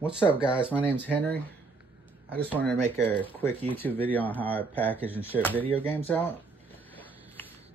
What's up guys? My name's Henry. I just wanted to make a quick YouTube video on how I package and ship video games out.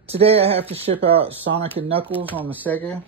Today I have to ship out Sonic and Knuckles on the Sega.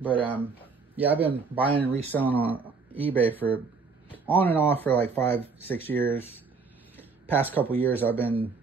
But um, yeah, I've been buying and reselling on eBay for on and off for like five, six years. Past couple years I've been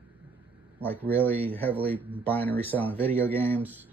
like really heavily buying and reselling video games.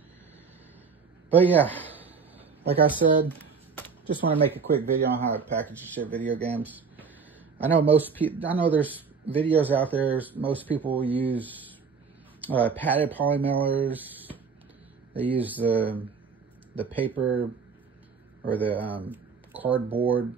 But yeah, like I said, just want to make a quick video on how to package and ship video games. I know most people, I know there's videos out there, most people use uh, padded poly mailers. They use the, the paper or the um, cardboard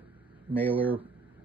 mailer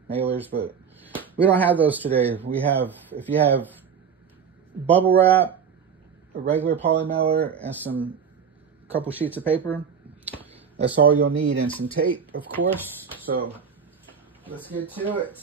mailers, but we don't have those today. We have, if you have bubble wrap, a regular poly mailer, and some couple sheets of paper, that's all you'll need and some tape, of course. So let's get to it.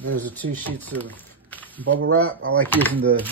There's the two sheets of bubble wrap. I like using the,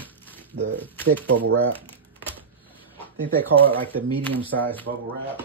the thick bubble wrap. I think they call it like the medium sized bubble wrap.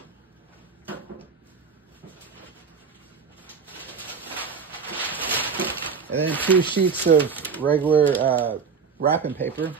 And then two sheets of regular uh, wrapping paper.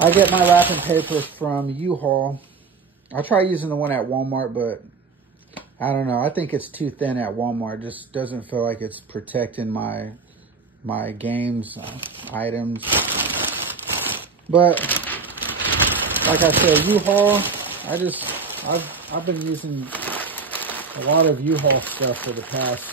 I get my wrapping paper from U-Haul. I try using the one at Walmart, but I don't know. I think it's too thin at Walmart. It just doesn't feel like it's protecting my my games uh, items. But like I said, U-Haul. I just I've I've been using a lot of U-Haul stuff for the past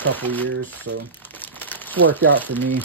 couple years, so it's worked out for me.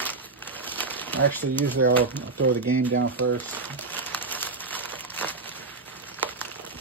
Actually, usually I'll throw the game down first.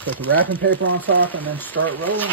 Put the wrapping paper on top and then start rolling.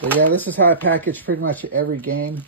But yeah, this is how I package pretty much every game.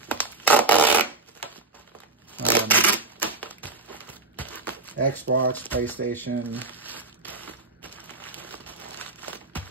Um, Xbox, PlayStation,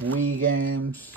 Wii games.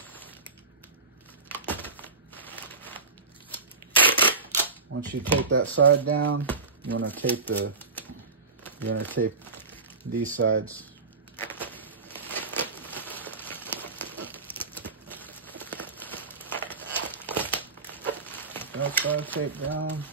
Once you tape that side down, you want to tape the, you want to tape these sides. That side tape down.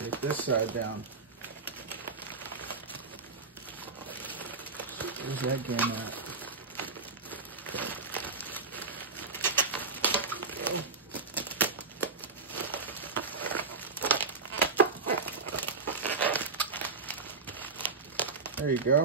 Take this side down. Where's that game at? There you go.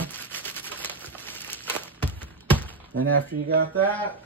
And after you got that,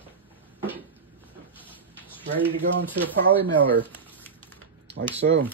it's ready to go into the poly mailer, like so.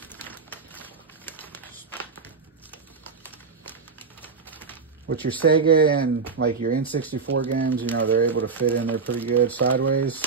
With your Sega and like your N64 games, you know, they're able to fit in there pretty good sideways.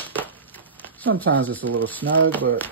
Sometimes it's a little snug, but...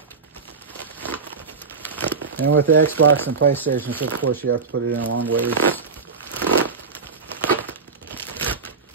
And with the Xbox and PlayStations, of course, you have to put it in a long ways.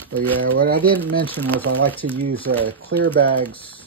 But yeah, what I didn't mention was I like to use uh, clear bags,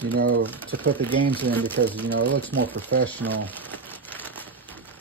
you know, to put the games in because, you know, it looks more professional.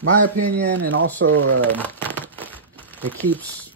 My opinion, and also... Uh, it keeps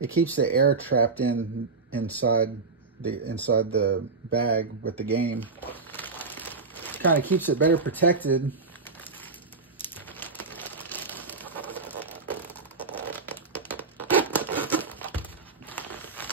it keeps the air trapped in inside the inside the bag with the game. Kind of keeps it better protected.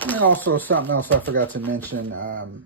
And also something else I forgot to mention. Um,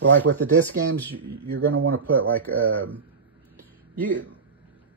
like with the disc games, you're going to want to put like um, you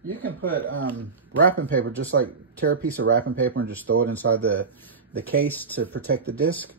you can put um, wrapping paper, just like tear a piece of wrapping paper and just throw it inside the, the case to protect the disc.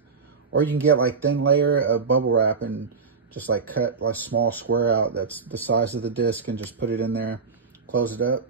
Or you can get like thin layer of bubble wrap and just like cut a small square out that's the size of the disc and just put it in there, close it up.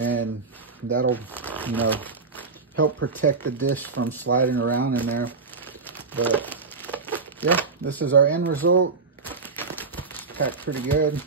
And that'll, you know, help protect the disc from sliding around in there. But yeah, this is our end result. Packed pretty good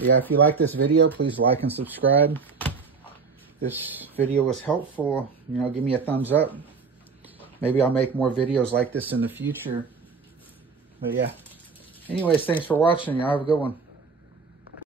yeah, if you like this video, please like and subscribe. This video was helpful. You know, give me a thumbs up. Maybe I'll make more videos like this in the future. But yeah. Anyways, thanks for watching. Y'all have a good one.